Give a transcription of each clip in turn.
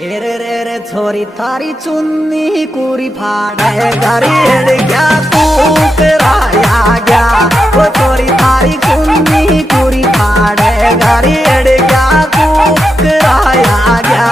रे रे रे छोरी थारी चुन्नी कुरी फाड़े, घरी हेड़ गया तू तेरा आ गया। वो छोरी थारी चुन्नी कुरी फाड़े, घरी हेड़ गया तू तेरा आ गया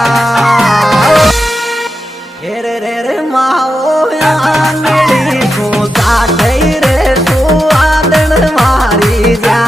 रे रे रे, माओ आंगड़ी को साठे रे, तू आदन मारी जा।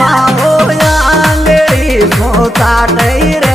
माओ आंगड़ी को साठे